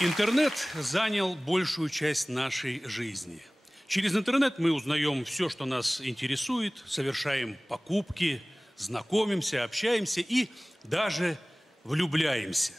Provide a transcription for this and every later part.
Интернет занял большую часть нашей жизни. Через интернет мы узнаем все, что нас интересует, совершаем покупки, знакомимся, общаемся и даже влюбляемся.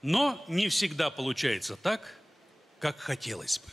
Но не всегда получается так, как хотелось бы.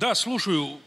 Да, слушаю.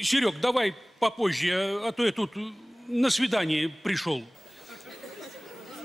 Серег, давай попозже, а а то я тут на свидание пришел.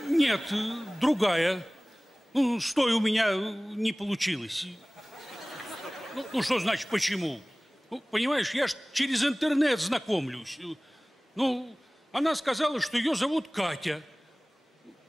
Нет, другая. Ну, что и у меня не получилось. Ну, ну, что значит почему? Ну, понимаешь, я ж через интернет знакомлюсь. Ну, она сказала, что ее зовут Катя.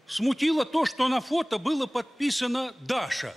Смутило то, что на фото было подписано Даша.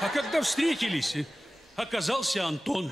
А когда встретились, оказался Антон.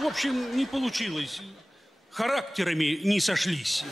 В общем, не получилось. Характерами не сошлись.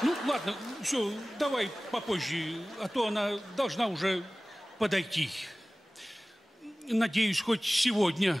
Ну, ладно, все, давай попозже, а то она должна уже подойти. Надеюсь, хоть сегодня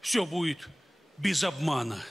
все будет без обмана.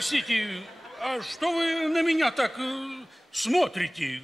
Простите, а что вы на меня так э, смотрите?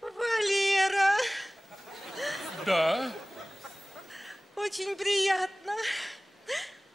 Валера, Да, очень приятно.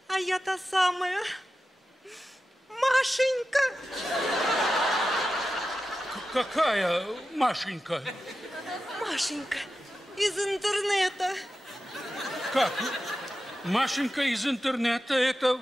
А я та самая Машенька. какая Машенька? Машенька из интернета. Как? Машенька из интернета, это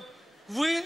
вы?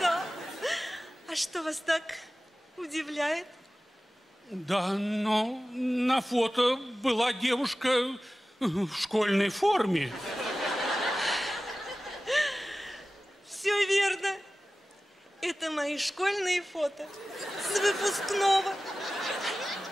Да. А что вас так удивляет? Да, но на фото была девушка в школьной форме. Все верно. Это мои школьные фото с выпускного.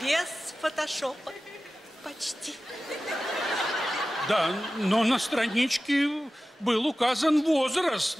Без фотошопа. Почти. Да, но на страничке был указан возраст.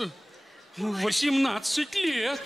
18 лет.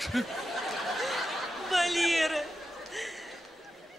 Валера,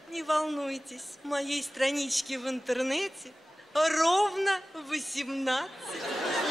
не волнуйтесь, моей страничке в интернете ровно 18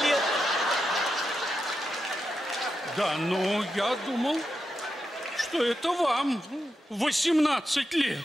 лет. Да, но я думал, что это вам 18 лет.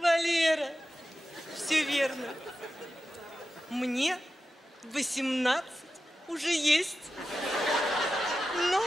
Валера, все верно. Мне 18 уже есть. Но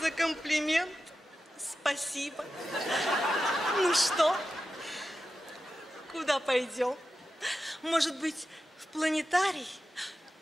за комплимент спасибо. Ну что, куда пойдем? Может быть, в планетарий?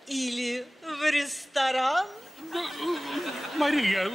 Или в ресторан? Мария,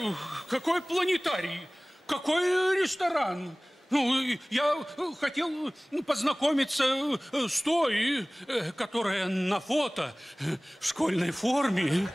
какой планетарий? Какой ресторан? Ну, я хотел познакомиться с той, э, которая на фото в школьной форме.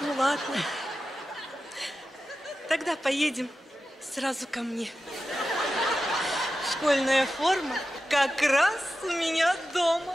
Ну ладно. Тогда поедем сразу ко мне. Школьная форма как раз у меня дома.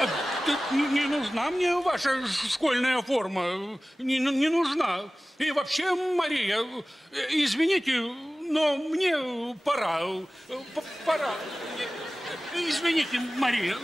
А, Не нужна мне ваша школьная форма. Не, не нужна. И вообще, Мария, э, извините, но мне пора. П- Пора. Извините, Мария,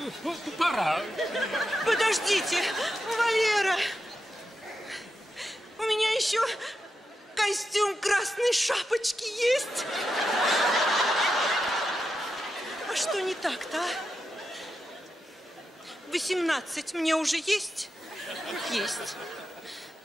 пора. Подождите, Валера. У меня еще костюм красной шапочки есть. А что не так-то, а? 18 мне уже есть? Есть.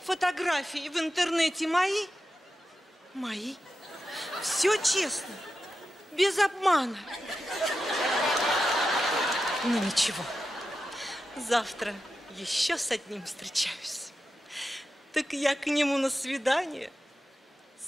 Фотографии в интернете мои? Мои. Все честно, без обмана. Ну ничего. Завтра еще с одним встречаюсь. Так я к нему на свидание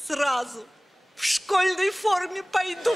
сразу в школьной форме пойду.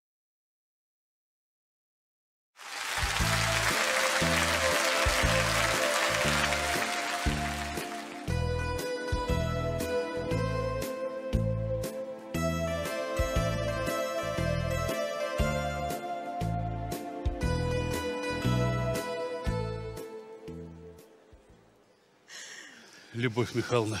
Любовь Михайловна,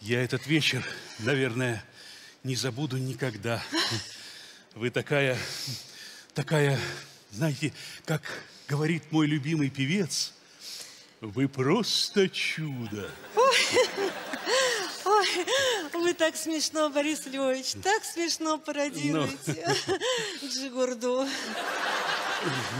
я этот вечер, наверное, не забуду никогда. Вы такая, такая, знаете, как говорит мой любимый певец, вы просто чудо. Ой, вы так смешно, Борис Львович, так смешно пародируете. Джигурду.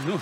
Ну,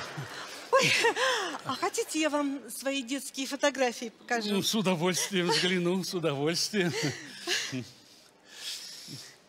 А хотите, я вам свои детские фотографии покажу? ну, с удовольствием взгляну, с удовольствием.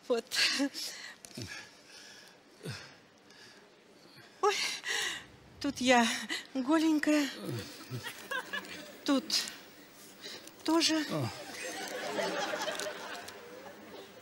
Вот. Ой, тут я голенькая. Тут тоже.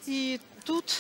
И тут.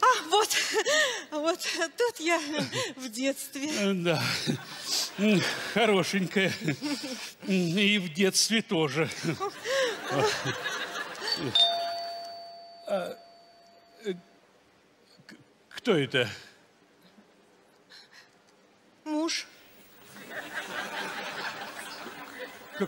А, вот, вот тут я в детстве. Да, М, хорошенькая. И в детстве тоже. А, э, Кто это? Муж.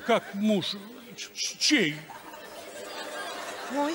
Как муж? Чей? Мой.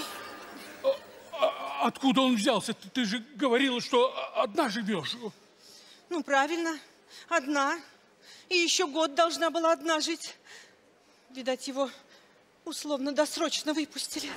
Откуда он взялся? Ты, ты же говорила, что одна живешь. Ну, правильно. Одна. И еще год должна была одна жить. Видать, его условно-досрочно выпустили.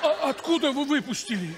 А откуда вы выпустили?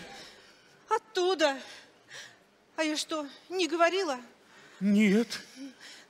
Оттуда. А я что, не говорила? Нет.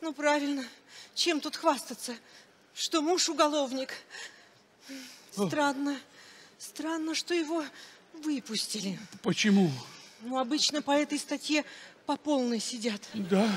Ну, правильно. Чем тут хвастаться? Что муж уголовник. Странно. Странно, что его выпустили. Почему? Ну, обычно по этой статье по полной сидят. Да.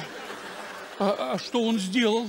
А, а что он сделал?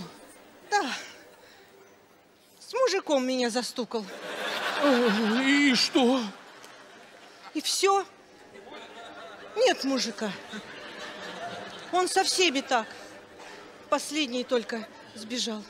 Да. С мужиком меня застукал. Э, И что? И все. Нет мужика. Он со всеми так. Последний только сбежал.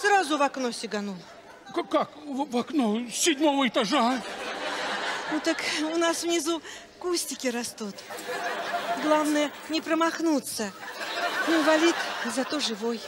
Сразу в окно сиганул. К- Как в, в окно с седьмого этажа? Ну так у нас внизу кустики растут. Главное, не промахнуться. Инвалид, зато живой.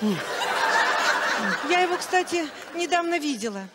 Я его, кстати, недавно видела.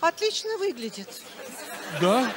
Отлично выглядит. Да.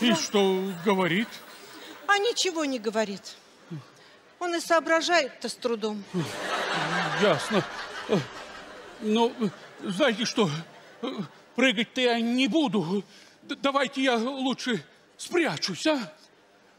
И что говорит? А ничего не говорит. Он и соображает-то с трудом. Ясно. Э, Ну, знаете что? Прыгать-то я не буду. Давайте я лучше спрячусь, а?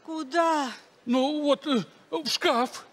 Куда? Ну, вот э, в шкаф.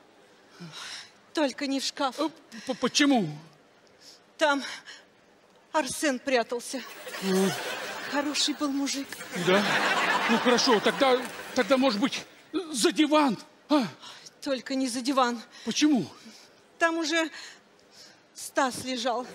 Только не в шкаф. Э, п- Почему? Там Арсен прятался. Хороший был мужик. Да? Ну, хорошо, тогда, тогда, может быть, за диван. А? Только не за диван. Почему? Там уже Стас лежал.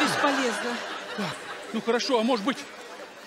Бесполезно. Так, ну хорошо, а может быть,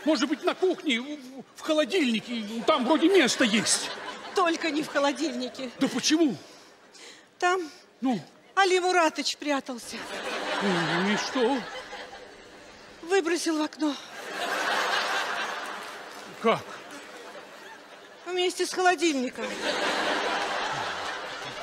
может быть, на кухне, в, в холодильнике, там вроде место есть. Только не в холодильнике. Да почему? Там Ну, Али Муратыч прятался. ну и что? Выбросил в окно. Как? Вместе с холодильником.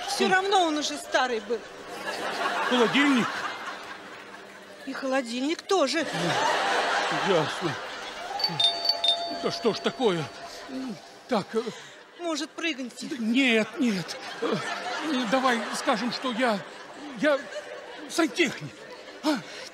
Все равно он уже старый был. Холодильник? И холодильник тоже. Ясно. Да что ж такое? Так, э, Может прыгнуть. нет, нет. Э, Давай скажем, что я, я сантехник.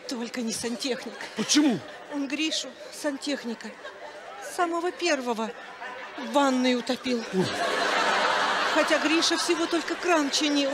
Только не сантехник. Почему? Он Гришу, сантехника, самого первого в ванной утопил. Хотя Гриша всего только кран чинил.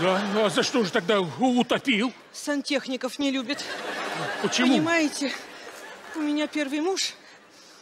Да, а за что же тогда утопил? Сантехников не любит. Почему? Понимаете, у меня первый муж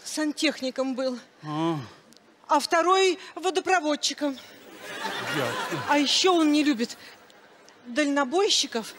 сантехником был, А, а второй водопроводчиком. ясно. А еще он не любит дальнобойщиков,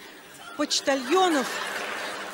почтальонов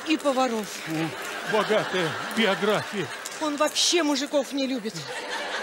и поваров. О, богатая биография. Он вообще мужиков не любит,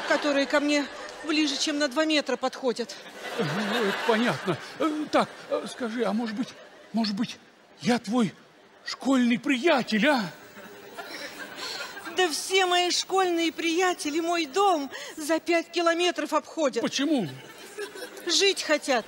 которые ко мне ближе, чем на два метра подходят. Ну, это понятно. Э, Так, э, скажи, а может быть, может быть, я твой школьный приятель, а? Да все мои школьные приятели мой дом за пять километров обходят. Почему? Жить хотят.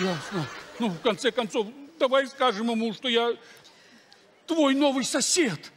Ясно. Ну, в конце концов, давай скажем ему, что я твой новый сосед.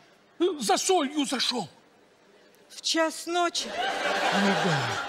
За солью зашел. В час ночи. Ну да.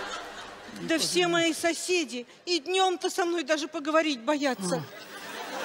Да все мои соседи и днем-то со мной даже поговорить боятся.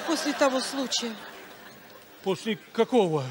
После того случая. После какого?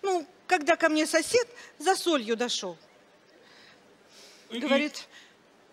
Ну, когда ко мне сосед за солью дошел. И- Говорит,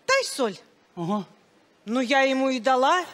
дай соль. Ага. Ну, я ему и дала.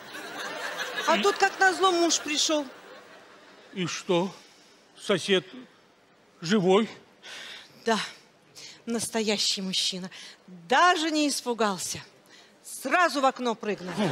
А тут, как назло, муж пришел. И что? Сосед живой? Да, настоящий мужчина. Даже не испугался. Сразу в окно прыгнул. Ой,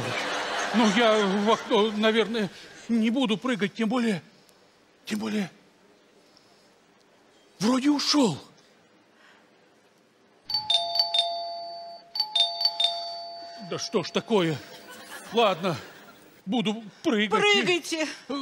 Ну, я в окно, наверное, не буду прыгать, тем более, тем более, вроде ушел. Да что ж такое? Ладно, буду прыгать. Прыгайте. Э,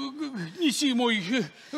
Неси мой, э,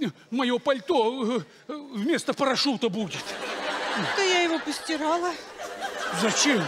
э, мое пальто, вместо парашюта будет. Да я его постирала. Зачем?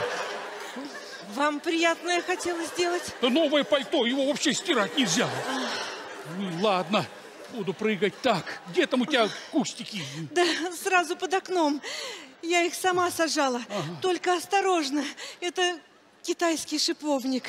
Вам приятное хотела сделать? Да новое пальто, его вообще стирать нельзя. Ну, Ладно, буду прыгать так. Где там у тебя кустики? Да, сразу под окном. Я их сама сажала. Только осторожно. Это китайский шиповник.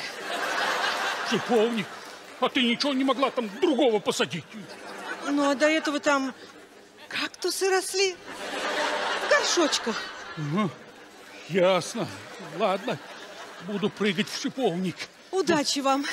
Шиповник. А ты ничего не могла там другого посадить? Ну, а до этого там кактусы росли. В горшочках. Ясно. Ладно, буду прыгать в шиповник. Удачи вам.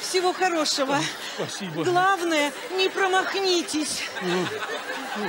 Всего хорошего. Спасибо. Главное, не промахнитесь.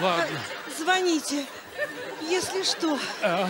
Ладно. Звоните, если что. Ай.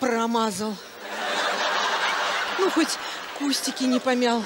Промазал. Ну, хоть кустики не помял.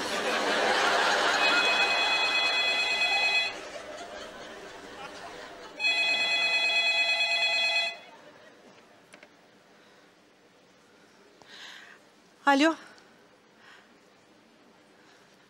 Алло?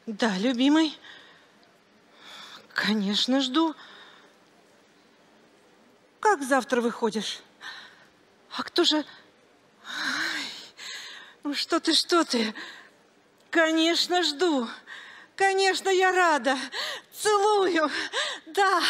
Да, любимый. Конечно, жду. Как завтра выходишь? А кто же... Ну что ты, что ты? Конечно, жду. Конечно, я рада. Целую. Да.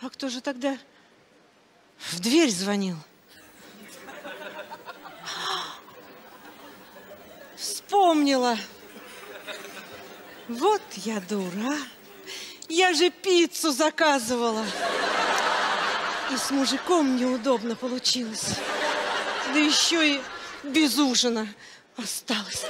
А кто же тогда в дверь звонил? Вспомнила. Вот я дура. Я же пиццу заказывала. И с мужиком неудобно получилось. Да еще и без ужина осталось.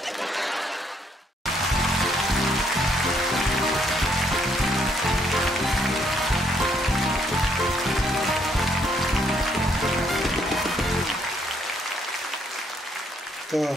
Так,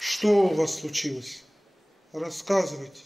что у вас случилось? Рассказывайте.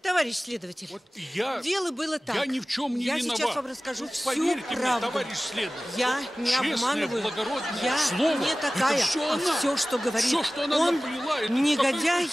Товарищ следователь, Вот я... дело было так. Я ни в чем не Я виноват. сейчас вам расскажу Вот всю поверьте мне, правду. товарищ следователь. Я не Честное, обманываю. благородное Я слово. не такая. Это все а она. все, что говорит Все, что она он, наплела, это негодяй,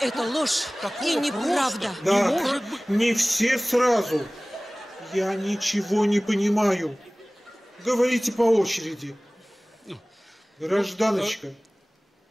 это ложь Такого и неправда. Да, Не может быть. не все сразу. Я ничего не понимаю. Говорите по очереди. Гражданочка,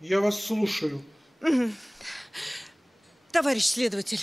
я вас слушаю. Товарищ следователь,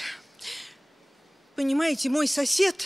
понимаете, мой сосед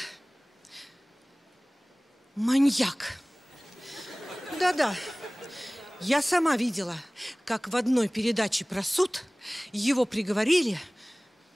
маньяк. Да-да. Я сама видела, как в одной передаче про суд его приговорили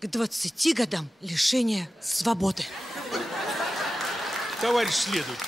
к 20 годам лишения свободы. Товарищ следователь,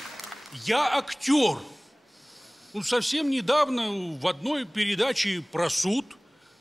я актер. Ну, совсем недавно в одной передаче про суд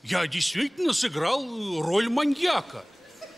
я действительно сыграл роль маньяка,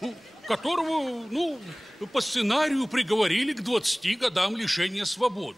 ну, которого, ну, по сценарию приговорили к 20 годам лишения свободы.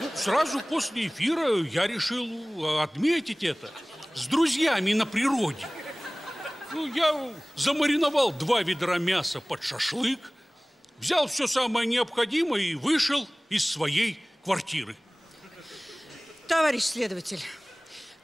Ну, сразу после эфира я решил отметить это с друзьями на природе. Ну, я замариновал два ведра мяса под шашлык, взял все самое необходимое и вышел из своей квартиры. Товарищ следователь,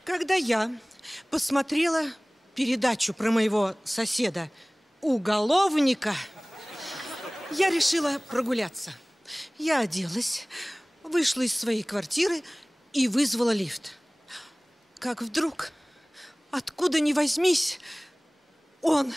когда я посмотрела передачу про моего соседа уголовника, я решила прогуляться. Я оделась, вышла из своей квартиры и вызвала лифт. Как вдруг, откуда ни возьмись, он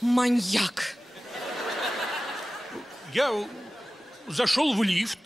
маньяк. Я зашел в лифт,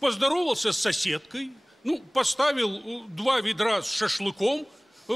поздоровался с соседкой, ну, поставил э, два ведра с шашлыком, э,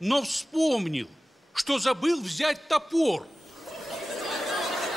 но вспомнил, что забыл взять топор.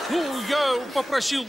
Ну, я попросил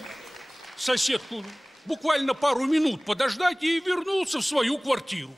соседку буквально пару минут подождать и вернулся в свою квартиру.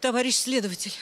Товарищ следователь,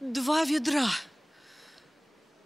два ведра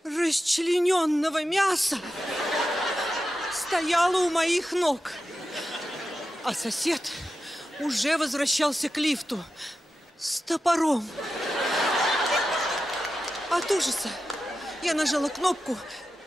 расчлененного мяса стояло у моих ног. А сосед уже возвращался к лифту с топором. От ужаса я нажала кнопку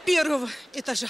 первого этажа.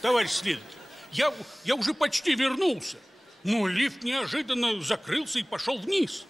Товарищ следователь, я, я уже почти вернулся. Но лифт неожиданно закрылся и пошел вниз.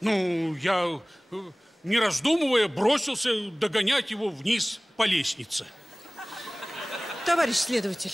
Ну, я, э, не раздумывая, бросился догонять его вниз по лестнице. Товарищ следователь,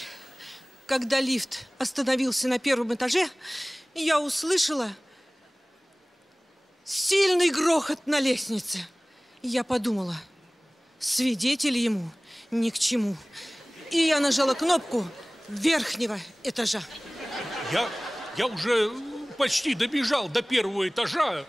когда лифт остановился на первом этаже, я услышала сильный грохот на лестнице. Я подумала, свидетель ему ни к чему. И я нажала кнопку верхнего этажа. Я, я уже почти добежал до первого этажа,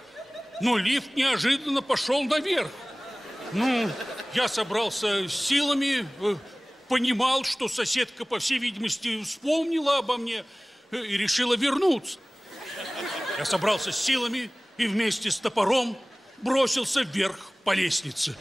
но лифт неожиданно пошел наверх. Ну, я собрался силами, э, понимал, что соседка, по всей видимости, вспомнила обо мне э, и решила вернуться. Я собрался с силами и вместе с топором бросился вверх по лестнице.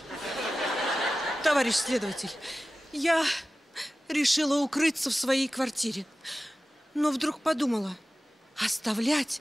Товарищ следователь, я решила укрыться в своей квартире. Но вдруг подумала, оставлять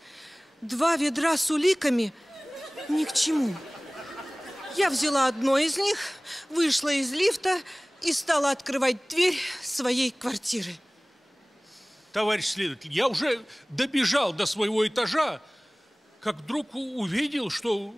два ведра с уликами – ни к чему. Я взяла одно из них, вышла из лифта и стала открывать дверь своей квартиры. Товарищ следователь, я уже добежал до своего этажа, как вдруг увидел, что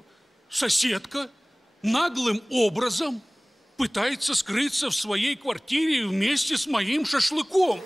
соседка наглым образом пытается скрыться в своей квартире вместе с моим шашлыком.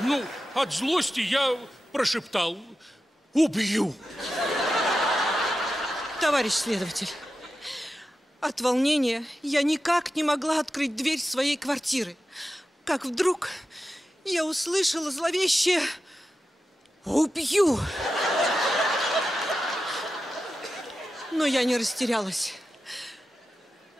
Ну, от злости я прошептал «Убью!» Товарищ следователь, от волнения я никак не могла открыть дверь своей квартиры. Как вдруг я услышала зловещее «Убью!». Но я не растерялась.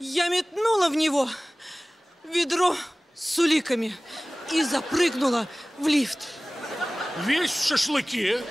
Я метнула в него ведро с уликами и запрыгнула в лифт. Весь в шашлыке.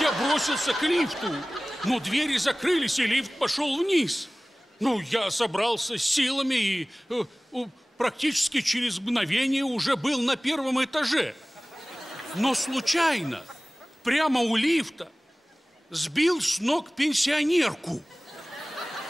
Я бросился к лифту. Но двери закрылись, и лифт пошел вниз. Ну, я собрался силами и э, практически через мгновение уже был на первом этаже. Но случайно, прямо у лифта, сбил с ног пенсионерку,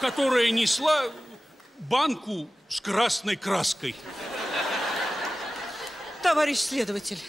которая несла банку с красной краской. Товарищ следователь,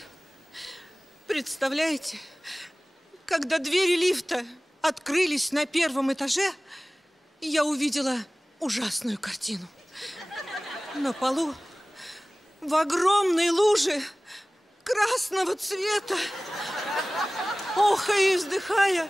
представляете, когда двери лифта открылись на первом этаже, я увидела ужасную картину. На полу в огромной луже красного цвета, охая и вздыхая,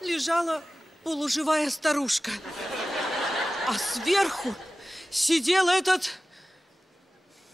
лежала полуживая старушка. А сверху сидел этот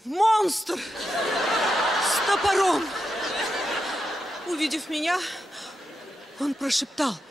монстр с топором. Увидев меня, он прошептал –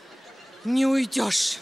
не уйдешь.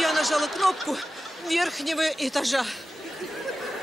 Я нажала кнопку верхнего этажа.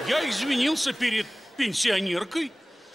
Я извинился перед пенсионеркой,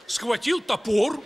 схватил топор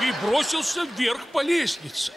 и бросился вверх по лестнице.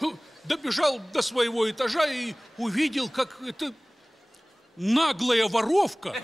Хм, Добежал до своего этажа и увидел, как это наглая воровка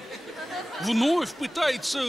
вновь пытается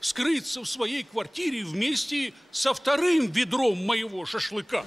скрыться в своей квартире вместе со вторым ведром моего шашлыка.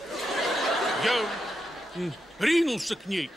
Я ринулся к ней,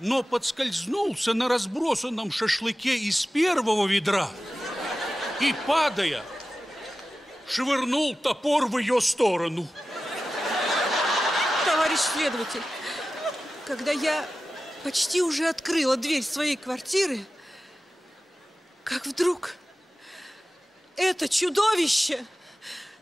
но подскользнулся на разбросанном шашлыке из первого ведра и, падая, швырнул топор в ее сторону. Товарищ следователь, когда я почти уже открыла дверь своей квартиры, как вдруг это чудовище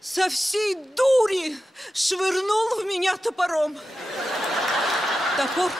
со всей дури швырнул в меня топором. Топор,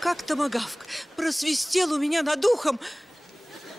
как томагавк, просвистел у меня над ухом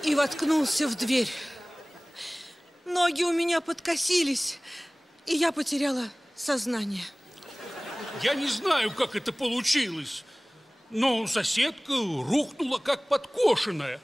и воткнулся в дверь. Ноги у меня подкосились, и я потеряла сознание. Я не знаю, как это получилось, но соседка рухнула как подкошенная.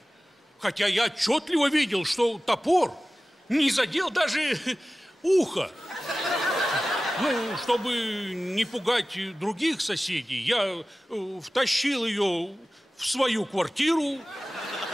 Хотя я отчетливо видел, что топор не задел даже ухо. Ну, чтобы не пугать других соседей, я э, втащил ее в свою квартиру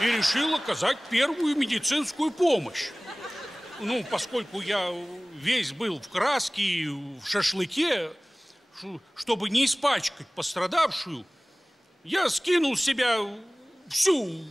и решил оказать первую медицинскую помощь. Ну, поскольку я весь был в краске в шашлыке, чтобы не испачкать пострадавшую, я скинул с себя всю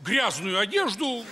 грязную одежду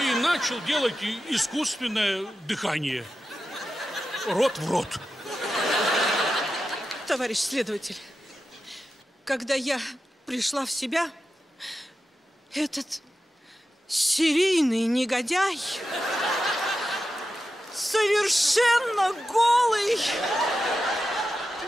и начал делать искусственное дыхание. Рот в рот. Товарищ следователь, когда я пришла в себя, этот серийный негодяй совершенно голый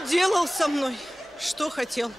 делал со мной, что хотел.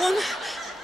Он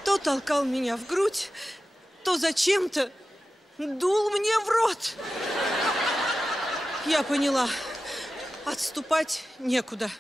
то толкал меня в грудь, то зачем-то дул мне в рот. Я поняла, отступать некуда.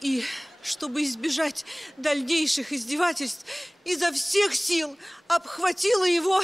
И чтобы избежать дальнейших издевательств, изо всех сил обхватила его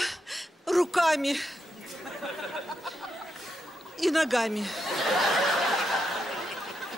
руками и ногами.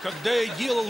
Когда я делал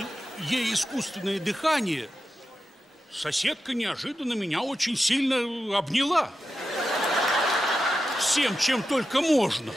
ей искусственное дыхание, соседка неожиданно меня очень сильно обняла. Всем, чем только можно.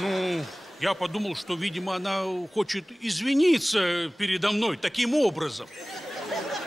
Ну, я подумал, что, видимо, она хочет извиниться передо мной таким образом.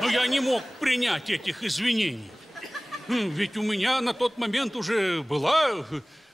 Но я не мог принять этих извинений. М, Ведь у меня на тот момент уже была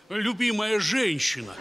любимая женщина,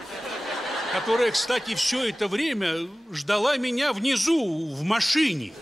которая, кстати, все это время ждала меня внизу, в машине.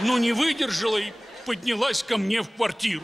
Но не выдержала и поднялась ко мне в квартиру.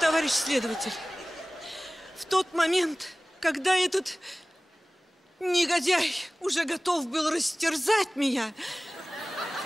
Товарищ следователь, в тот момент, когда этот негодяй уже готов был растерзать меня,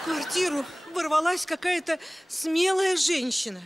в квартиру ворвалась какая-то смелая женщина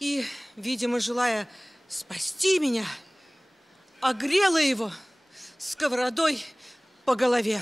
и, видимо, желая спасти меня, огрела его сковородой по голове.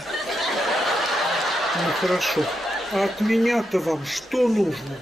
Ну хорошо. А от меня-то вам что нужно?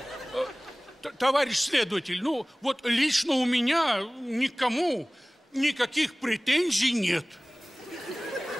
Т- Товарищ следователь, ну вот лично у меня никому никаких претензий нет.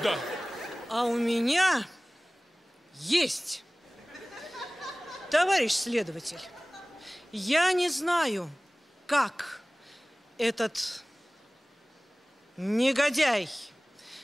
Да. А у меня есть. Товарищ следователь, я не знаю, как этот негодяй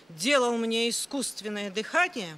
делал мне искусственное дыхание,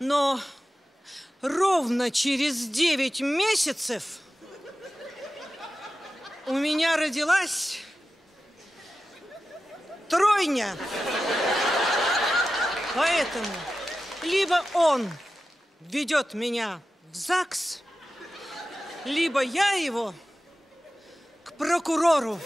но ровно через 9 месяцев у меня родилась тройня. Поэтому либо он ведет меня в ЗАГС, либо я его к прокурору.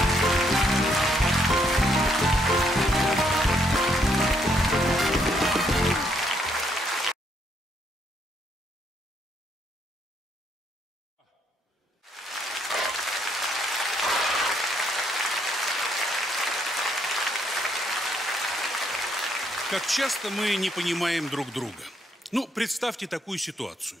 Как часто мы не понимаем друг друга. Ну, представьте такую ситуацию.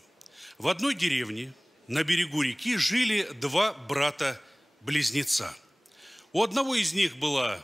В одной деревне на берегу реки жили два брата-близнеца. У одного из них была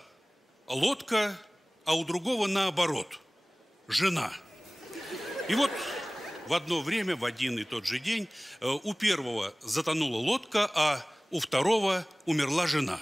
лодка, а у другого наоборот, жена. И вот в одно время, в один и тот же день, э, у первого затонула лодка, а у второго умерла жена.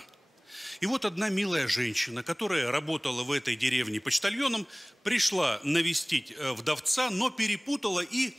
И вот одна милая женщина, которая работала в этой деревне почтальоном, пришла навестить э, вдовца, но перепутала и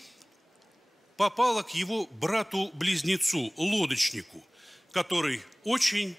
попала к его брату-близнецу, лодочнику, который очень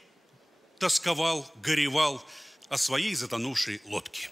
тосковал, горевал о своей затонувшей лодке.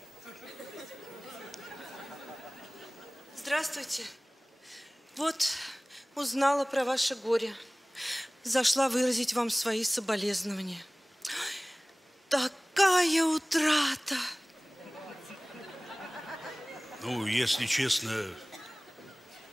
Здравствуйте. Вот узнала про ваше горе. Зашла выразить вам свои соболезнования. Такая утрата! Ну, если честно,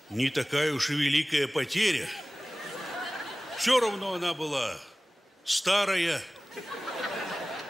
не такая уж и великая потеря. Все равно она была старая,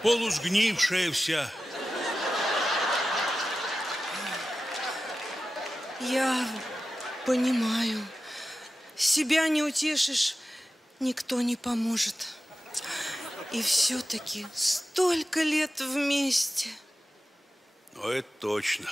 полусгнившая вся. Я понимаю. Себя не утешишь, никто не поможет. И все-таки столько лет вместе. Ну, это точно.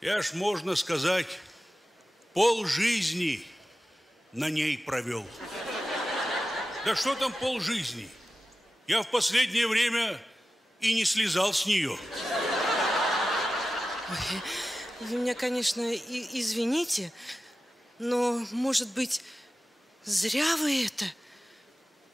Я ж, можно сказать, пол жизни на ней провел. Да что там пол жизни? Я в последнее время и не слезал с нее. Ой, вы меня, конечно, и извините, но, может быть, зря вы это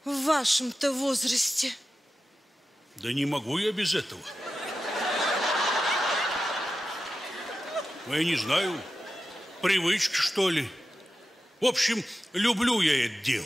в вашем-то возрасте. Да не могу я без этого. Ну, я не знаю, привычка, что ли. В общем, люблю я это дело.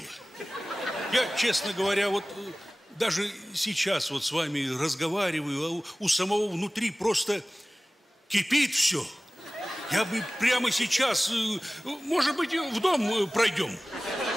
Я, честно говоря, вот э, даже сейчас вот с вами разговариваю, а у, у самого внутри просто кипит все. Я бы прямо сейчас, э, может быть, в дом э, пройдем. А?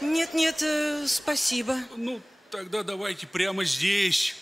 Нет, нет, э, спасибо. Ну, тогда давайте прямо здесь.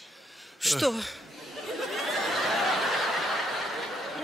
Что?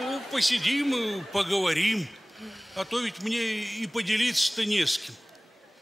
Ну, посидим, поговорим. А то ведь мне и поделиться-то не с кем.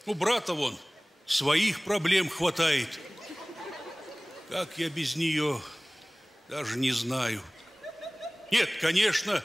У брата вон своих проблем хватает. Как я без нее, даже не знаю. Нет, конечно,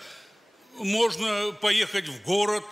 можно поехать в город,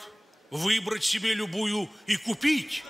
выбрать себе любую и купить.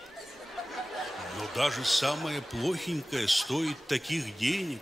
Но даже самое плохенькое стоит таких денег.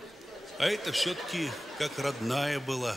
А это все-таки как родная была.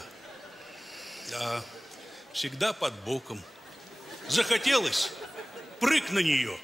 Да, всегда под боком. Захотелось, прыг на нее,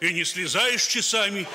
и не слезаешь часами.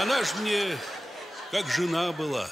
Она ж мне как жена была.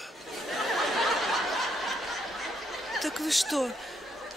Так вы что,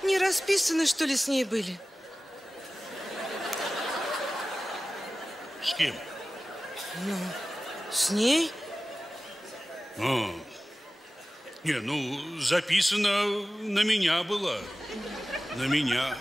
не расписаны, что ли, с ней были? С кем? Ну, с ней? А, не, ну, записано на меня было. На меня.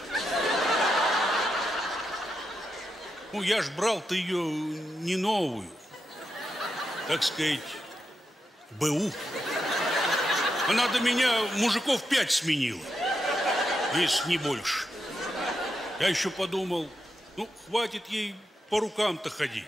Ну, я ж брал-то ее не новую. Так сказать, БУ. Она до меня мужиков пять сменила, если не больше. Я еще подумал, ну, хватит ей по рукам-то ходить.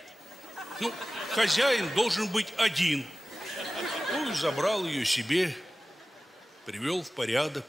Ну, хозяин должен быть один. Ну, и забрал ее себе, привел в порядок.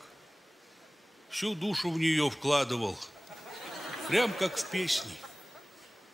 Всю душу в нее вкладывал, прям как в песни.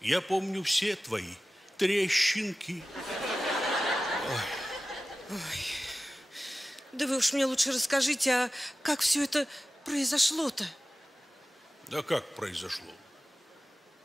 Я помню все твои трещинки. Ой. Ой. Да вы уж мне лучше расскажите, а как все это произошло-то? Да как произошло?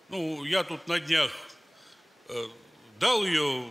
Ну, я тут на днях э, дал ее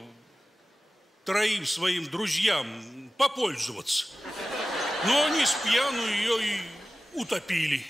троим своим друзьям попользоваться. Но они с пьяну ее и утопили.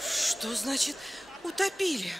Что значит утопили?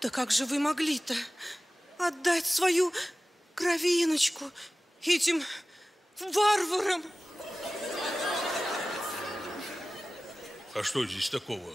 Да как же вы могли-то отдать свою кровиночку этим варварам. А что здесь такого?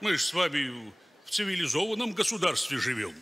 Мы же с вами в цивилизованном государстве живем.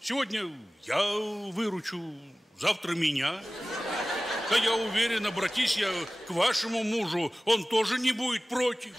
Сегодня я выручу, завтра меня. Да я уверен, обратись я к вашему мужу, он тоже не будет против.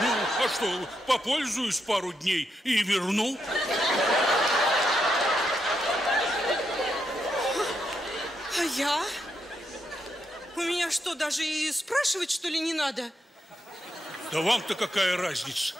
Ну, а что, попользуюсь пару дней и верну? А я? У меня что, даже и спрашивать, что ли, не надо? Да вам-то какая разница?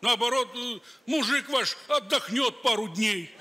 Наоборот, мужик ваш отдохнет пару дней.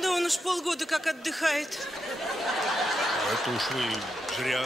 Да он уж полгода как отдыхает. Это уж вы зря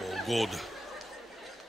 полгода.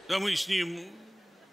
Да мы с ним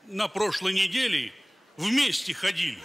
на прошлой неделе вместе ходили.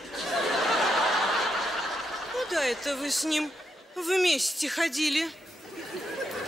Куда это вы с ним вместе ходили?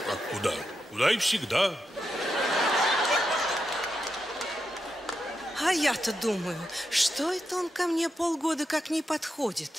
А куда? Куда и всегда. А я-то думаю, что это он ко мне полгода как не подходит.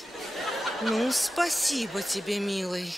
Ну, спасибо тебе, милый,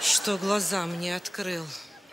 что глаза мне открыл.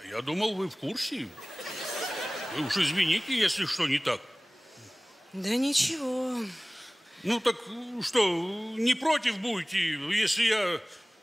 Я думал, вы в курсе. Вы уж извините, если что не так. Да ничего. Ну так что, не против будете, если я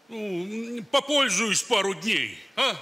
ну, попользуюсь пару дней, а? А?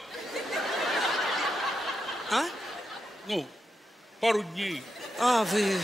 Ну, пару дней. А, вы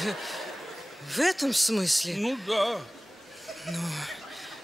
в этом смысле? Ну да.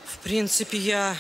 В принципе, я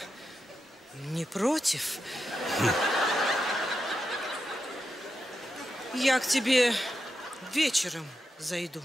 не против. Я к тебе вечером зайду.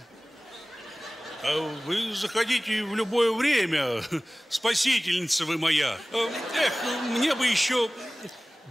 А вы заходите в любое время, спасительница вы моя. Эх, мне бы еще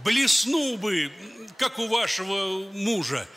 блеснул бы, как у вашего мужа.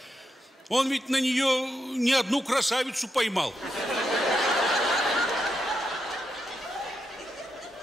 Он ведь на нее не одну красавицу поймал.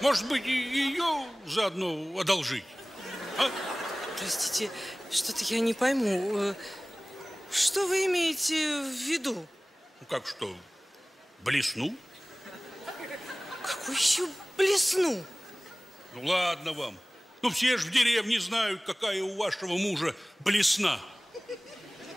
Может быть, ее заодно одолжить? А? Простите, что-то я не пойму. Э, Что вы имеете в виду? Ну как что, блесну? Какую еще блесну? Ну ладно вам. Ну все ж в деревне знают, какая у вашего мужа блесна.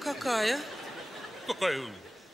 Какая? Какая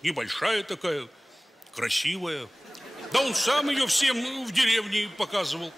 небольшая такая, красивая. Да он сам ее всем в деревне показывал.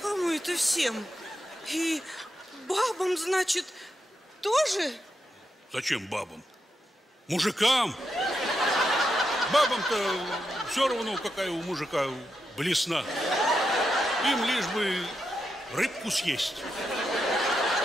Кому это всем? И бабам, значит, тоже? Зачем бабам? Мужикам. Бабам-то все равно, какая у мужика блесна. Им лишь бы рыбку съесть.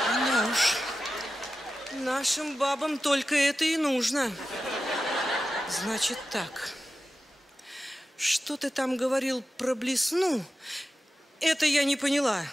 Да уж. Нашим бабам только это и нужно. Значит так. Что ты там говорил про блесну? Это я не поняла.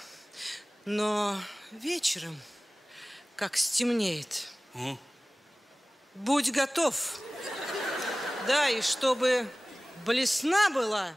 Но вечером, как стемнеет, А? будь готов. Да, и чтобы блесна была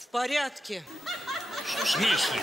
в порядке. В смысле?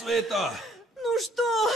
Света, ну что,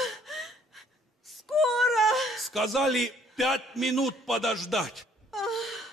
скоро? сказали пять минут подождать.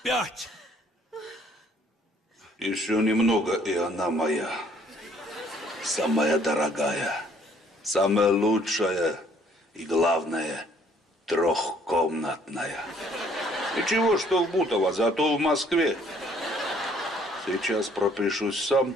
Пять. Еще немного, и она моя. Самая дорогая, самая лучшая и, главное, трехкомнатная. Ничего, что в Бутово, зато в Москве. Сейчас пропишусь сам,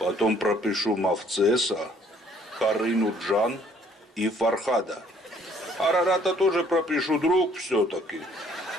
потом пропишу Мавцеса, Карину Джан и Фархада. Арарата тоже пропишу, друг все-таки.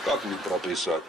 Как не прописать?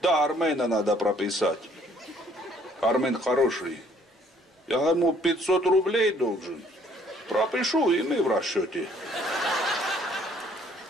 Да, Армена надо прописать. Армен хороший. Я ему 500 рублей должен. Пропишу, и мы в расчете.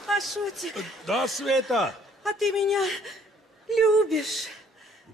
Ашотик, Да, Света, а ты меня любишь?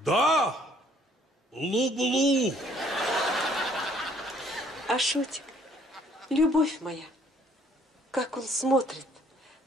да. Люблю. Ашотик, любовь моя, как он смотрит,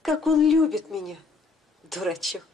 как он любит меня. Дурачок.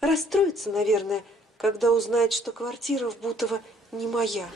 Расстроится, наверное, когда узнает, что квартира в Бутово не моя.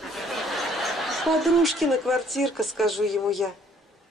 Подружкина квартирка, скажу ему я.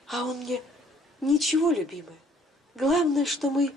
А он мне, ничего, любимая. Главное, что мы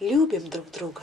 любим друг друга.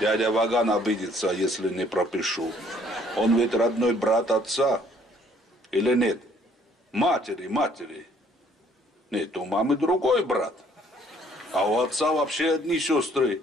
Дядя Ваган обидится, если не пропишу. Он ведь родной брат отца. Или нет? Матери, матери. Нет, у мамы другой брат. А у отца вообще одни сестры.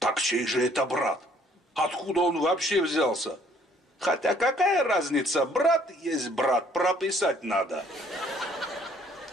Так чей же это брат? Откуда он вообще взялся? Хотя какая разница? Брат есть брат, прописать надо.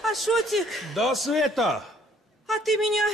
Ашотик, Да, Света. а ты меня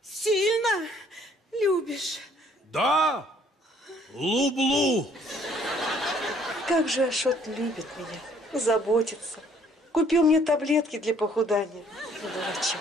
сильно любишь? Да. Люблю. Как же Ашот любит меня, заботится. Купил мне таблетки для похудания. Дурачок.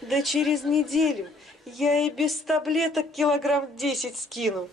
Да через неделю я и без таблеток килограмм 10 скину.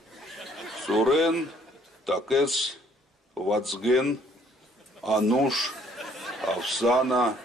Сурен, Такес, Вацген, Ануш, Овсана,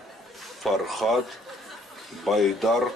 Фархат, Байдар,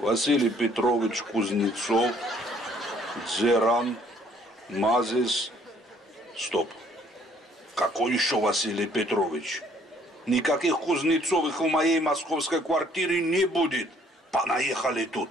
Василий Петрович Кузнецов, Дзеран, Мазис. Стоп. Какой еще Василий Петрович? Никаких Кузнецовых в моей московской квартире не будет. Понаехали тут.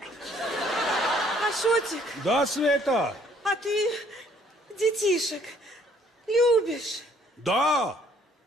Ашотик, Да, Света. а ты детишек любишь? Да.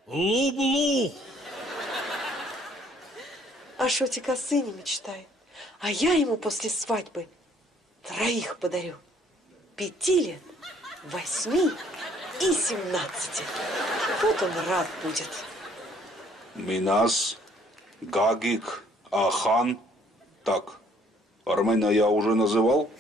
Люблю. Ашотик о сыне мечтает. А я ему после свадьбы троих подарю. Пяти лет, восьми и семнадцати. Вот он рад будет. Минас, Гагик, Ахан. Так, Армена я уже называл?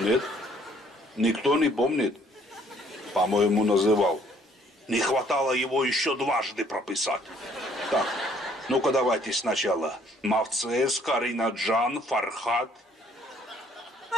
Нет? Никто не помнит? По-моему, называл. Не хватало его еще дважды прописать. Так, ну-ка давайте сначала. Мавцес, Карина Джан, Фархат.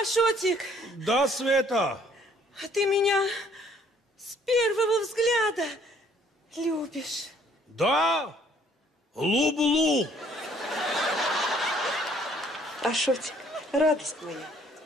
Ашотик, Да, Света. а ты меня с первого взгляда любишь? Да. Люблю. Ашотик, радость моя,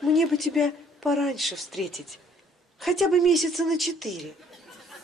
мне бы тебя пораньше встретить. Хотя бы месяца на четыре.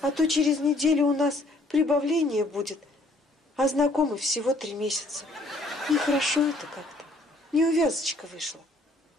А то через неделю у нас прибавление будет. А знакомы всего три месяца. Нехорошо это как-то. Неувязочка вышла.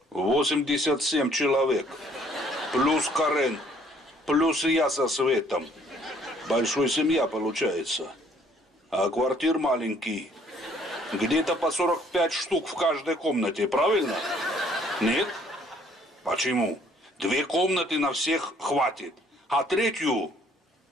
87 человек. Плюс Карен. Плюс я со Светом. Большой семья получается. А квартир маленький. Где-то по 45 штук в каждой комнате, правильно? Нет? Почему? Две комнаты на всех хватит. А третью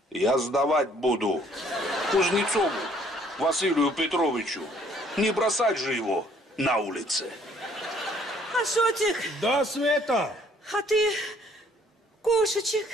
я сдавать буду. Кузнецову, Василию Петровичу. Не бросать же его на улице. Ашотик, Да, Света. а ты кошечек,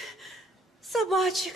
собачек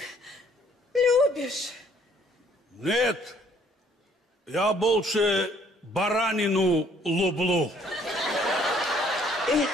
любишь? Нет. Я больше баранину люблю. Эх,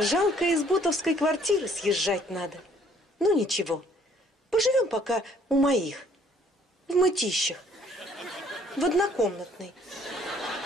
жалко из бутовской квартиры съезжать надо. Ну ничего, поживем пока у моих, в мытищах, в однокомнатной,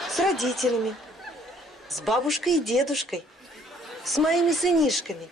с родителями, с бабушкой и дедушкой, с моими сынишками.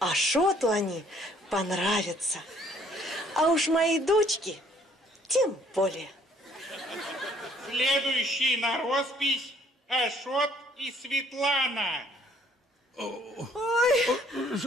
А Шоту они понравятся. А уж мои дочки тем более. Следующий на роспись Ашот и Светлана. Ой, ой,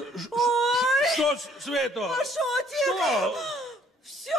Что, Света? Ашотик, Что? все,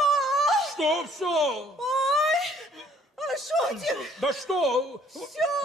Что все? ой, Ашотик, Да что?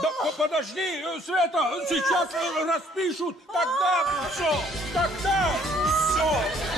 Да по- подожди, Света, сейчас э, распишут. Тогда все, тогда все.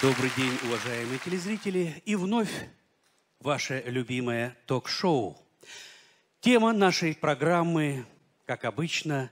Добрый день, уважаемые телезрители, и вновь ваше любимое ток-шоу. Тема нашей программы, как обычно,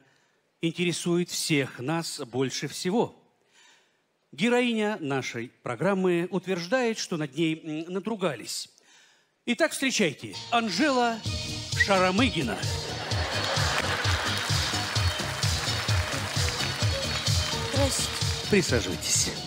интересует всех нас больше всего. Героиня нашей программы утверждает, что над ней надругались. Итак, встречайте, Анжела Шарамыгина. Присаживайтесь.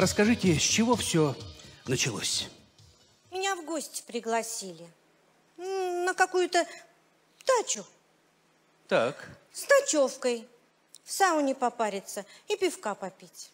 Расскажите, с чего все началось? Меня в гости пригласили. На какую-то дачу. Так, С ночевкой. В сауне попариться и пивка попить.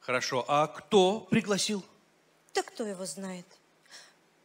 хорошо. А кто пригласил? Да кто его знает?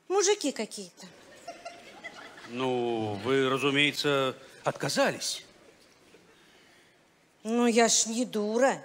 Мужики какие-то. Ну, вы, разумеется, отказались. Ну, я ж не дура.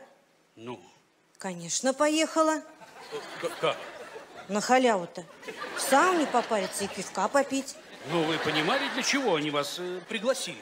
Ну, Конечно, поехала. к- как? На халяву-то. В сауне попариться и пивка попить. Ну, вы понимали, для чего они вас э, пригласили?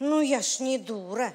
Ну, я ж не дура.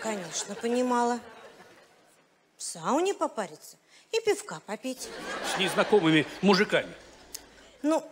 Конечно, понимала. В сауне попариться и пивка попить. С незнакомыми мужиками. Ну,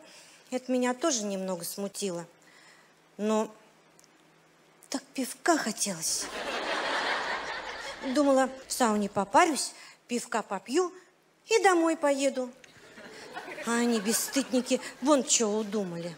это меня тоже немного смутило. Но так пивка хотелось. Думала, в сауне попарюсь, пивка попью и домой поеду. А они, бесстыдники, вон что удумали.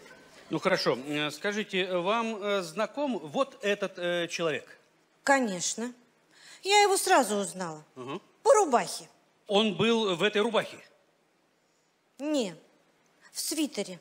Ну, хорошо. Э, Скажите, вам э, знаком вот этот э, человек? Конечно. Я его сразу узнала. Мгм. По рубахе. Он был в этой рубахе. Не, в свитере.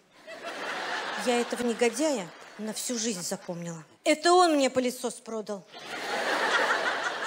Я этого негодяя на всю жизнь запомнила. Это он мне пылесос продал.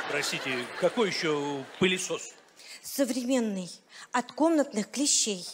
Простите, какой еще пылесос? Современный, от комнатных клещей.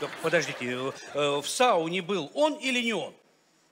Да, Подождите, э, э, в сауне был он или не он?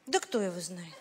Да кто его знает?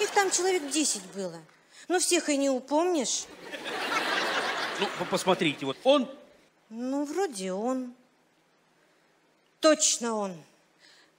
Их там человек 10 было. Но всех и не упомнишь. Ну, по- посмотрите, вот он Ну, вроде он. Точно он.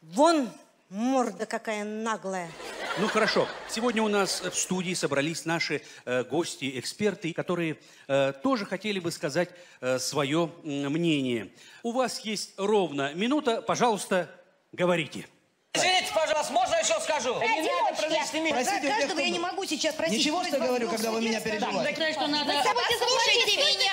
Вон морда какая наглая. Ну хорошо. Сегодня у нас в студии собрались наши э, гости, эксперты, которые э, тоже хотели бы сказать э, свое м, мнение. У вас есть ровно минута, пожалуйста, говорите. Извините, пожалуйста, можно еще скажу? Не надо про личный мир. Простите, каждого кто я не могу сейчас просить. Ничего, что говорю, когда вы меня перебиваете. Так, что надо... Послушайте меня.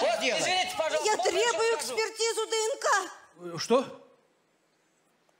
Вот, извините, пожалуйста, Я требую экспертизу ДНК. Э, Что?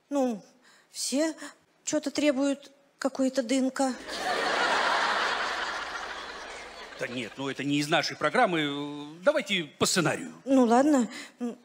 Ну, все что-то требуют какой-то ДНК. Да нет, ну это не из нашей программы. Давайте по сценарию. Ну ладно,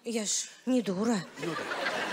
я ж не дура.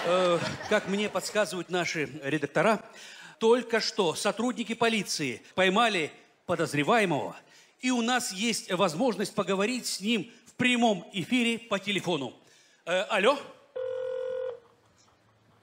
Э, как мне подсказывают наши редактора, только что сотрудники полиции поймали подозреваемого, и у нас есть возможность поговорить с ним в прямом эфире по телефону. Э, алло?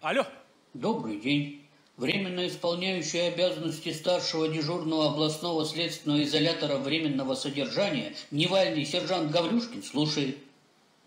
Алло? Добрый день. Временно исполняющий обязанности старшего дежурного областного следственного изолятора временного содержания Невальный сержант Гаврюшкин слушает.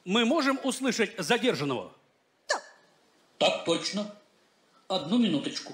Мы можем услышать задержанного? Так точно. Одну минуточку.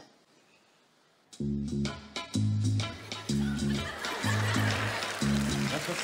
Наша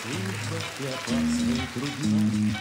служба и опасна, и трудна.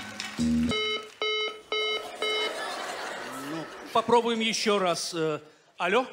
Ну, попробуем еще раз. Э, алло?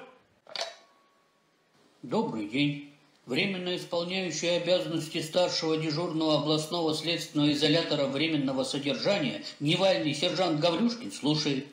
Добрый день. Временно исполняющий обязанности старшего дежурного областного следственного изолятора временного содержания Невальный сержант Гаврюшкин слушает.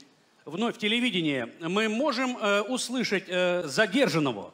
Вновь телевидение. Мы можем э, услышать э, задержанного?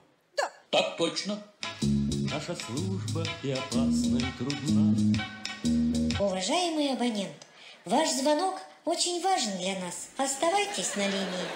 Так точно. Наша служба и опасна, и трудна. Уважаемый абонент, ваш звонок очень важен для нас. Оставайтесь на линии.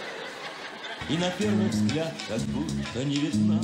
И на первый взгляд как будто не видна.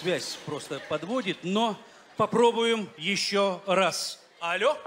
Связь просто подводит, но попробуем еще раз. Алло?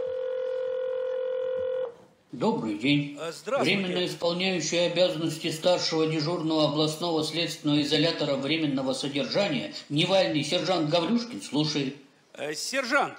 Добрый день. Э, Здравствуйте. Временно исполняющий обязанности старшего дежурного областного следственного изолятора временного содержания Невальный сержант Гаврюшкин слушает. Э, Сержант,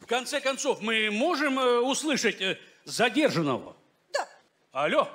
в конце концов, мы можем э, услышать э, задержанного? Да. Алло?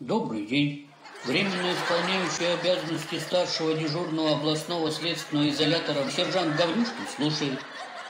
Добрый день. Временно исполняющий обязанности старшего дежурного областного следственного изолятора сержант Гаврюшкин слушает.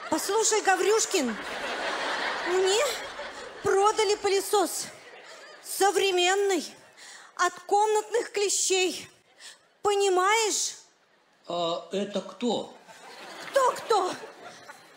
Послушай, Гаврюшкин, мне продали пылесос. Современный, от комнатных клещей. Понимаешь? А это кто? Кто-кто?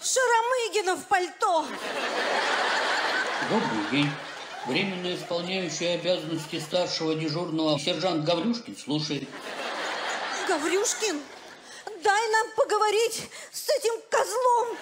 Шаромыгина в пальто. Добрый день. Временно исполняющий обязанности старшего дежурного сержант Гаврюшкин слушает. Гаврюшкин, дай нам поговорить с этим козлом.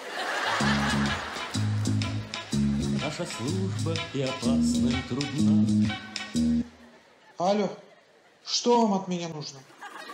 Наша служба и опасна, и трудна. Алло, Что вам от меня нужно?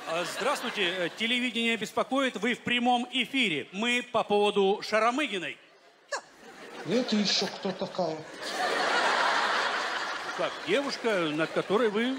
А, Здравствуйте, э, телевидение беспокоит, вы в прямом эфире. Мы по поводу Шарамыгиной. Это еще кто такая? Как девушка, над которой вы,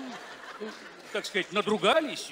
так сказать, надругались.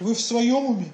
Вы в своем уме?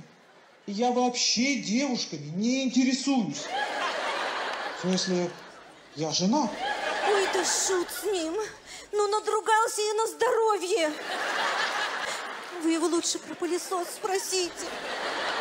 Я вообще девушками не интересуюсь. В смысле, я жена. Ой, да шут с ним. Ну, надругался и на здоровье. Вы его лучше про пылесос спросите.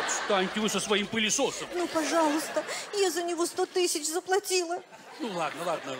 Встаньте вы со своим пылесосом. Ну, пожалуйста, я за него сто тысяч заплатила. Ну ладно, ладно.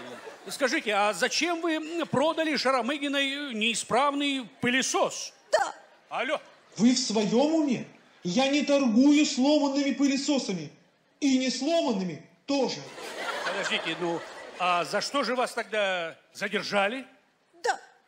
Скажите, а зачем вы продали Шарамыгиной неисправный пылесос? Да. Алло. Вы в своем уме? Я не торгую сломанными пылесосами. И не сломанными тоже. Подождите, ну, а за что же вас тогда задержали?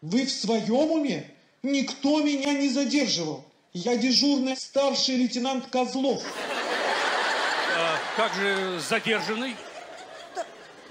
Вы в своем уме? Никто меня не задерживал. Я дежурный старший лейтенант Козлов. А как же задержанный?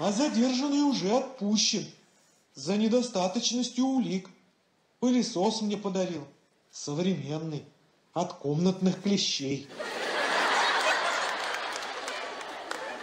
А задержанный уже отпущен. За недостаточностью улик. Пылесос мне подарил. Современный. От комнатных клещей.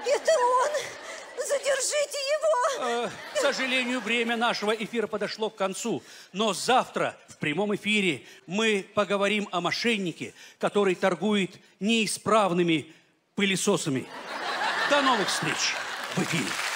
Это он! Задержите его! Э, К сожалению, время нашего эфира подошло к концу. Но завтра в прямом эфире мы поговорим о мошеннике, который торгует неисправными пылесосами. До новых встреч в эфире.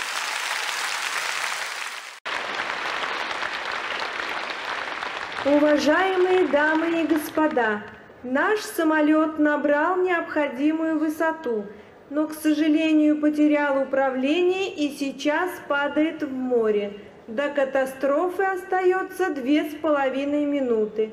Уважаемые дамы и господа, наш самолет набрал необходимую высоту, но, к сожалению, потерял управление и сейчас падает в море. До катастрофы остается две с половиной минуты.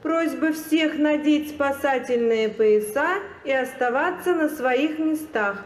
Просьба всех надеть спасательные пояса и оставаться на своих местах.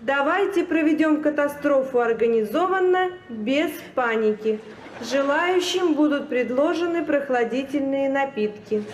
Давайте проведем катастрофу организованно, без паники. Желающим будут предложены прохладительные напитки.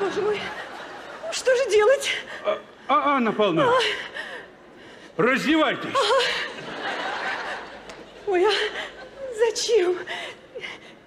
Боже мой, что же делать? А, Анна Павловна, раздевайтесь. Ой, а зачем?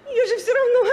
Я же все равно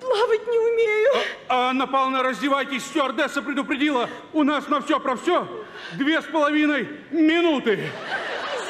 плавать не умею. А, Анна Павловна, раздевайтесь, стюардесса предупредила. У нас на все про все две с половиной минуты.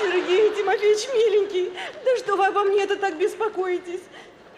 Сергей Тимофеевич, миленький, да что вы обо мне это так беспокоитесь?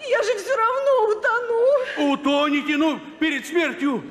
Я же все равно утону. Утоните, ну, перед смертью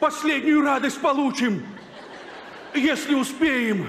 последнюю радость получим. Если успеем.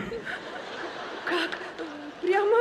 Как? Прямо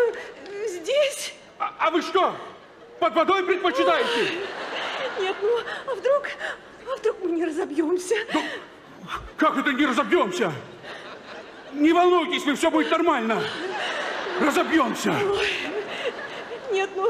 здесь? А, а вы что, под водой предпочитаете? Нет, ну, а вдруг, а вдруг мы не разобьемся? Как это не разобьемся? Не волнуйтесь, вы, все будет нормально. Разобьемся. Ой, нет, ну,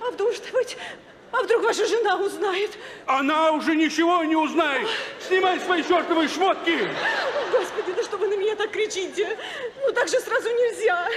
а вдруг что быть, а вдруг ваша жена узнает? Она уже ничего не узнает. Снимай свои чертовые шмотки. Господи, да что вы на меня так кричите? Ну так же сразу нельзя.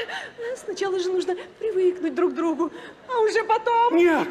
Сначала же нужно привыкнуть друг к другу, а уже потом... Нет,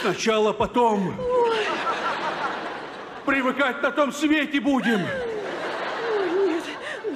сначала потом. Привыкать на том свете будем.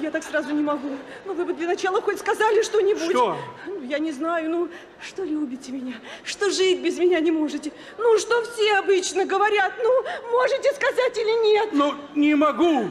Я так сразу не могу. Ну вы бы для начала хоть сказали что-нибудь. Что? Ну, я не знаю, ну, что любите меня, что жить без меня не можете. Ну, что все обычно говорят, ну, можете сказать или нет? Ну, не могу,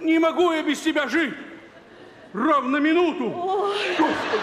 не могу я без тебя жить. Ровно минуту. Господи,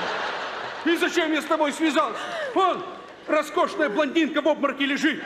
и зачем я с тобой связался? Вон, роскошная блондинка в обмороке лежит.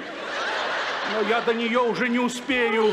Но я до нее уже не успею.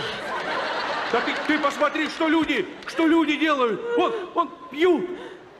Да ты, ты посмотри, что люди, что люди делают. Вот, он пьют,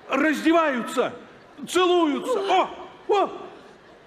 раздеваются, целуются. О, о,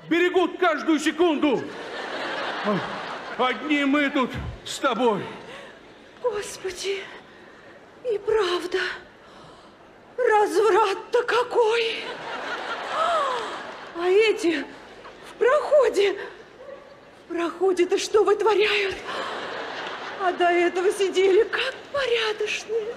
берегут каждую секунду. Одни мы тут с тобой. Господи, и правда, разврат-то какой! А эти в проходе, в проходе-то что вытворяют? А до этого сидели как порядочные.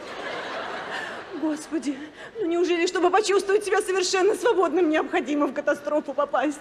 Господи, ну неужели, чтобы почувствовать себя совершенно свободным, необходимо в катастрофу попасть?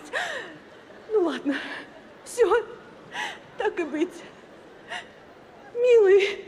Ну ладно, все, так и быть. Милый,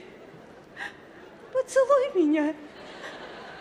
поцелуй меня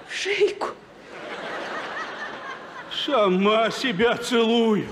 в шейку. Сама себя целуй.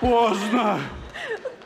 Поздно.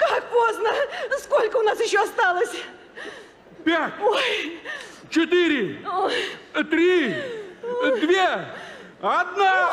Как поздно? Сколько у нас еще осталось? Пять, Ой, четыре, ой. три, две, одна.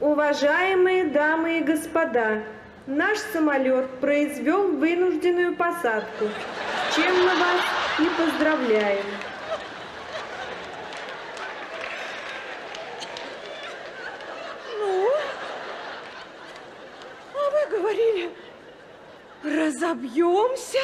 Уважаемые дамы и господа, наш самолет произвел вынужденную посадку, с чем мы вас и поздравляем. Ну, а вы говорили, разобьемся?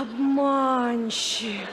Обманщик.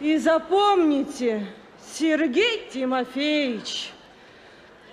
И запомните, Сергей Тимофеевич,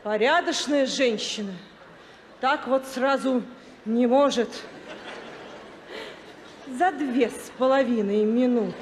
порядочная женщина, так вот сразу не может. За две с половиной минуты.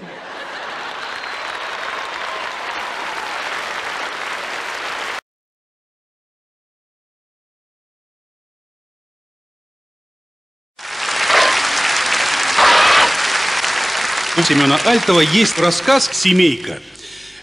Семена Альтова есть рассказ «Семейка».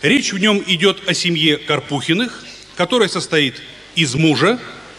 Речь в нем идет о семье Карпухиных, которая состоит из мужа,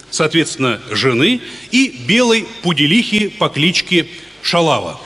соответственно, жены и белой пуделихи по кличке Шалава.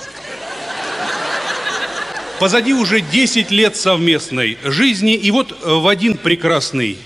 Позади уже 10 лет совместной жизни, и вот в один прекрасный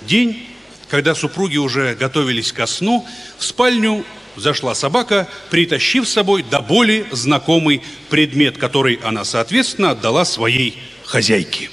день, когда супруги уже готовились ко сну, в спальню зашла собака, притащив с собой до боли знакомый предмет, который она, соответственно, отдала своей хозяйке.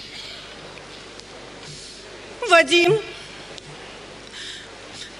Вадим,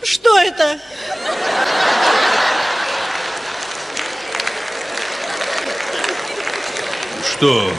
что это? Что?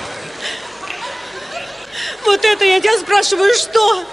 Вот это я тебя спрашиваю, что?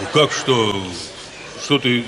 Ну как что? Что ты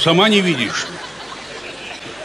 сама не видишь?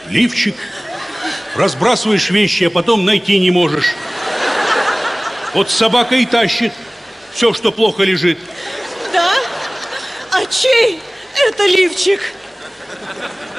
Лифчик. Разбрасываешь вещи, а потом найти не можешь. Вот собака и тащит все, что плохо лежит. Да? А чей это лифчик?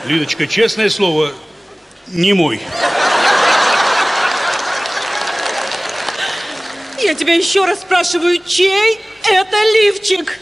Лидочка, честное слово, не мой. Я тебя еще раз спрашиваю, чей это лифчик?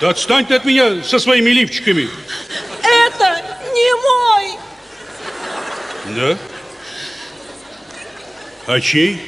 Да отстань ты от меня со своими лифчиками. Это не мой. Да? А чей?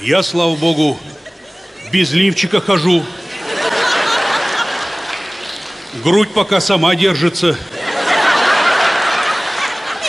Я, слава богу, без лифчика хожу. Грудь пока сама держится.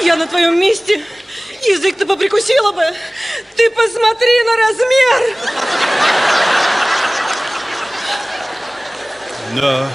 Я на твоем месте язык-то поприкусила бы. Ты посмотри на размер. Да.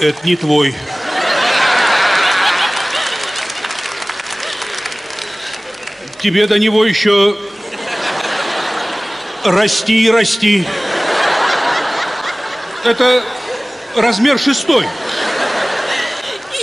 Это не твой. Тебе до него еще расти и расти. Это размер шестой.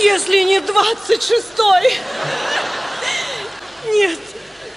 Если не двадцать шестой. Нет,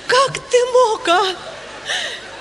как ты мог, а?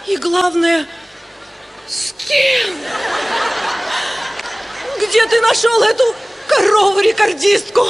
И главное, с кем? Где ты нашел эту корову-рекордистку?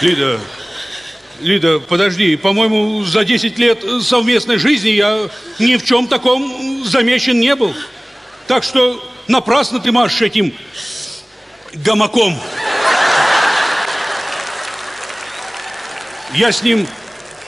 Лида, Лида, подожди, по-моему, за 10 лет совместной жизни я ни в чем таком замечен не был. Так что напрасно ты машешь этим гамаком. Я с ним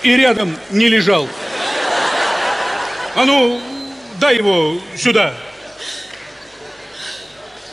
и рядом не лежал. А ну, дай его сюда.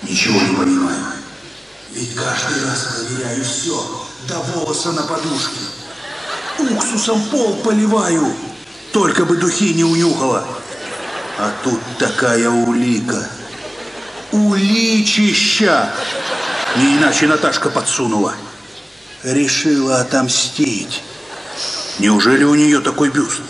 Ничего не понимаю. Ведь каждый раз проверяю все, до волоса на подушке. Уксусом пол поливаю, только бы духи не унюхала. А тут такая улика. Уличища! Не иначе Наташка подсунула. Решила отомстить. Неужели у нее такой бюст?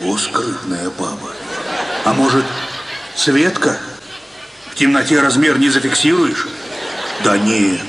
О, скрытная баба. А может, Светка? В темноте размер не зафиксируешь? Да нет.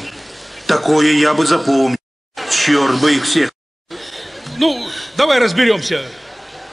Такое я бы запомнил. Черт бы их всех. Ну, давай разберемся.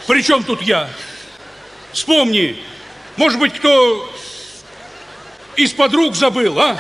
При чем тут я? Вспомни, может быть, кто из подруг забыл, а?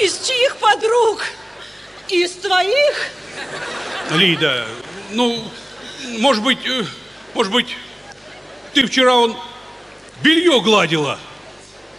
Из чьих подруг? Из твоих? Лида, ну, может быть, э, может быть, ты вчера он белье гладила.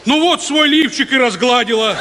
Ну вот свой лифчик и разгладила.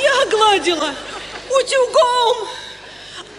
Я гладила утюгом,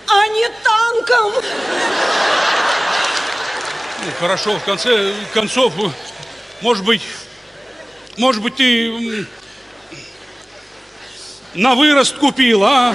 а не танком. Ну, хорошо, в конце концов, может быть, может быть, ты на вырост купил, а?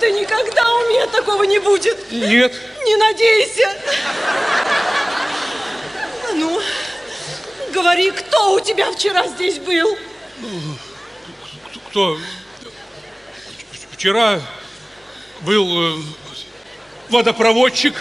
Да никогда у меня такого не будет. Нет. Не надейся. Ну, говори, кто у тебя вчера здесь был? Кто? Вчера был э, водопроводчик.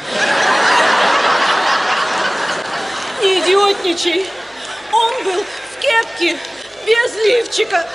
Не идиотничай. Он был в кепке, без лифчика.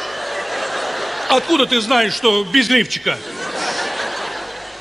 Откуда ты знаешь, что без лифчика?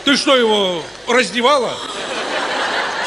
Ты что, его раздевала?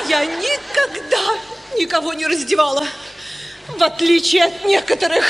Я никогда никого не раздевала. В отличие от некоторых.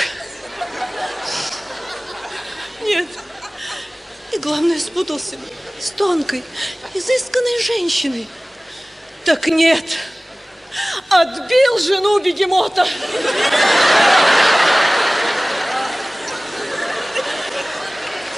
Нет. И главное, спутался с тонкой, изысканной женщиной. Так нет. Отбил жену бегемота.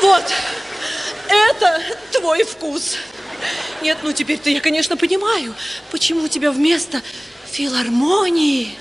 Вот. Это твой вкус. Нет, ну теперь-то я, конечно, понимаю, почему тебя вместо филармонии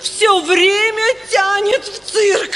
все время тянет в цирк.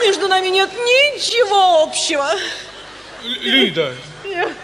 Между нами нет ничего общего. Лида,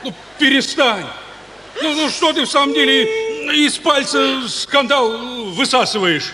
ну перестань. Ну, ну что ты в самом деле из пальца скандал высасываешь?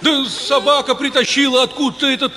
Да собака притащила откуда-то этот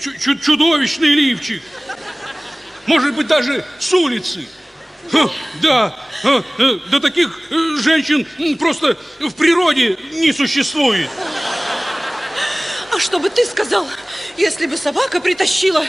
чу- чудовищный лифчик. Может быть, даже с улицы. Да, э, да таких э, женщин просто в природе не существует. А что бы ты сказал, если бы собака притащила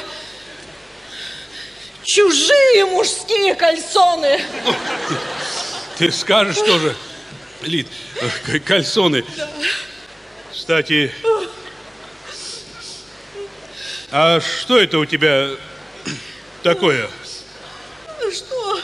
чужие мужские кальсоны? Ты скажешь тоже, Лид, э, кальсоны. Кстати, а что это у тебя такое? Что?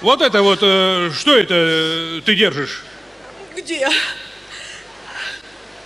Вот это вот, э, что это э, ты держишь? Где?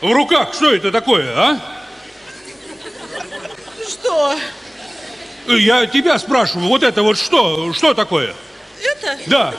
В руках, что это такое, а? Что? Я тебя спрашиваю, вот это вот что, что такое? Это? Да.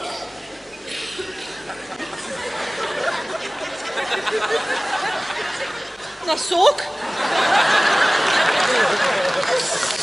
Носок?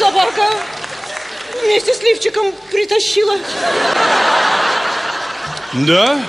Собака вместе с лифчиком притащила. Да?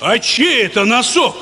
А чей это носок?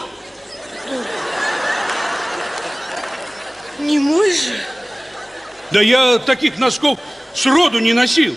Не мой же. Да я таких носков сроду не носил.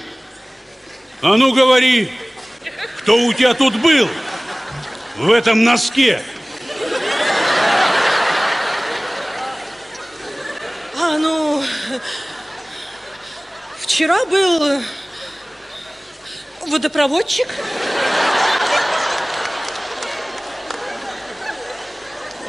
А ну говори, кто у тебя тут был в этом носке? А, ну, вчера был водопроводчик.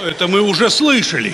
Это мы уже слышали.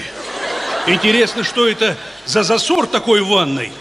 Интересно, что это за засор такой в ванной?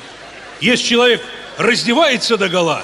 Если человек раздевается до гола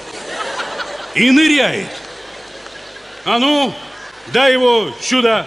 и ныряет. А ну, дай его сюда.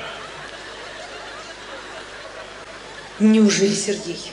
Неужели Сергей?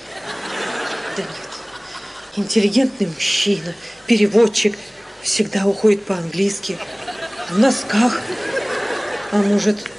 Интеллигентный мужчина, переводчик, всегда уходит по-английски, в носках. А может,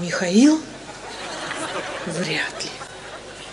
Михаил? Вряд ли.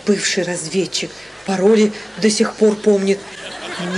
Бывший разведчик, пароли до сих пор помнит.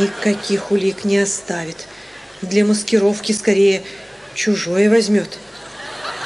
Никаких улик не оставит. Для маскировки скорее чужое возьмет.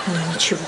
Ну ничего.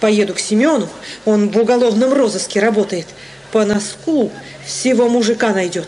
Поеду к Семену, он в уголовном розыске работает. По носку всего мужика найдет.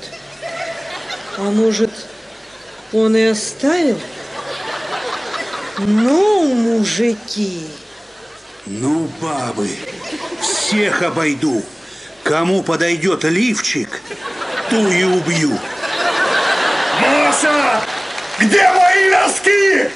А может, он и оставил? Ну, мужики. Ну, бабы, всех обойду. Кому подойдет лифчик, ту и убью. Маша! Где мои носки?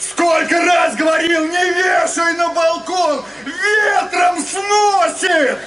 Сколько раз говорил, не вешай на балкон! Ветром сносит!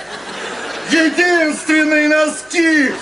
Единственные носки!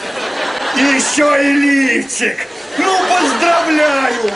Еще и лифчик! Ну, поздравляю!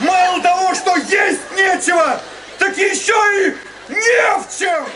Мало того, что есть нечего, так еще и не в чем!